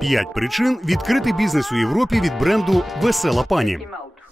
П'ять причин відкрити бізнес у Європі від бренду Весела пані.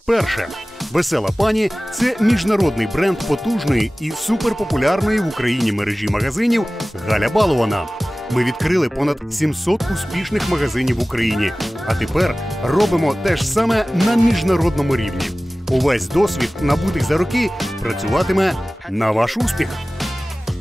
Перше. Весела пані це міжнародний бренд потужної і суперпопулярної в Україні мережі магазинів Галя Балована. Ми відкрили понад 700 успішних магазинів в Україні, а тепер робимо те ж саме на міжнародному рівні. Увесь досвід, набутих за роки, працюватиме на ваш успіх.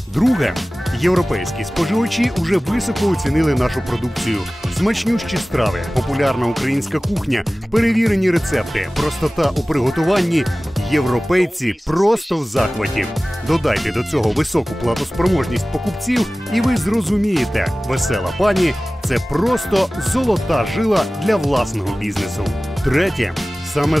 Друге, європейські споживачі уже високо оцінили нашу продукцію. Смачнющі страви, популярна українська кухня, перевірені рецепти, простота у приготуванні. Європейці просто в захваті. Додайте до цього високу платоспроможність покупців, і ви зрозумієте, весела пані це просто золота жила для власного бізнесу. Третє. Саме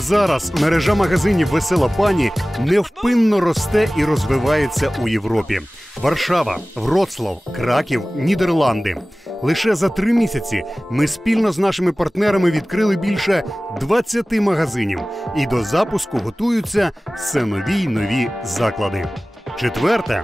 зараз мережа магазинів Весела пані невпинно росте і розвивається у Європі. Варшава, Вроцлав, Краків, Нідерланди. Лише за три місяці ми спільно з нашими партнерами відкрили більше 20 магазинів, і до запуску готуються все нові й нові заклади. Четверте.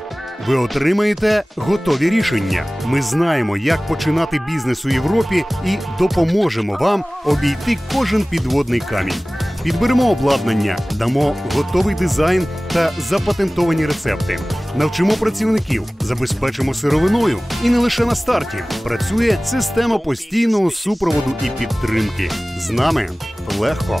Ви отримаєте готові рішення. Ми знаємо, як починати бізнес у Європі і допоможемо вам обійти кожен підводний камінь. Підберемо обладнання, дамо готовий дизайн та запатентовані рецепти. Навчимо працівників, забезпечимо сировиною. І не лише на старті працює система постійного супроводу і підтримки. З нами легко.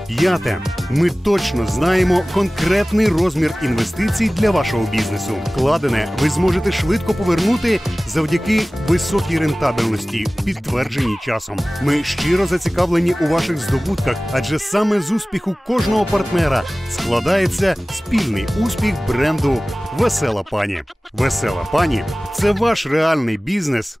П'яте. Ми точно знаємо конкретний розмір інвестицій для вашого бізнесу. Вкладене ви зможете швидко повернути завдяки високій рентабельності, підтвердженій часом. Ми щиро зацікавлені у ваших здобутках, адже саме з успіху кожного партнера складається спільний успіх бренду Весела пані. Весела пані це ваш реальний бізнес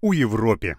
у Європі.